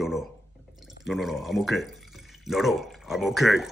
No, no. No, no, no. I'm okay. No, no. I'm okay.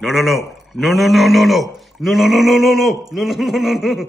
No, no, no. No, no, no, no, no. No, no, no, no, no, no. No, no, no, no, no.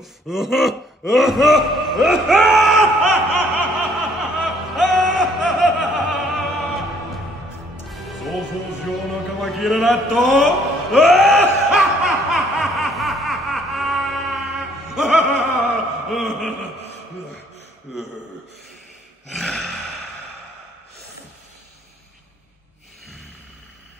Sono sono cavaliere natto.